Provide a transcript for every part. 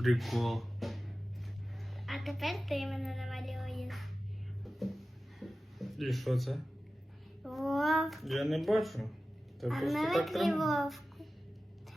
Прикол. А тепер ти мене намалюєш. І що це? Вовк. Я не бачу. Ти А просто не так викрий тримай. вовку.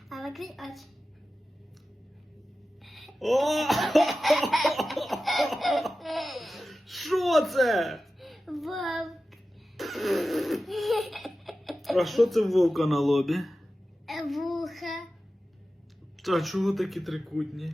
А викрий очі. О! Що це? Вовк. А що це вовка на лобі? Е, Вуха. А чого такі трикутні?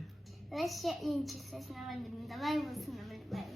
Давай ще інші щось намалюємо. Давай вуса намалюємо.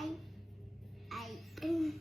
Ай. Ай. Ай.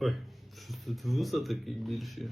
Ой, що тут вуса такі більші?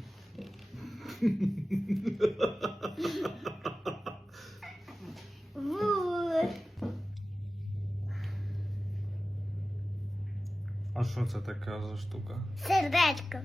А що це така за штука? Сердечко.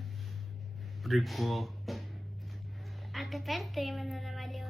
Прикол. А тепер ти мене намалюєш.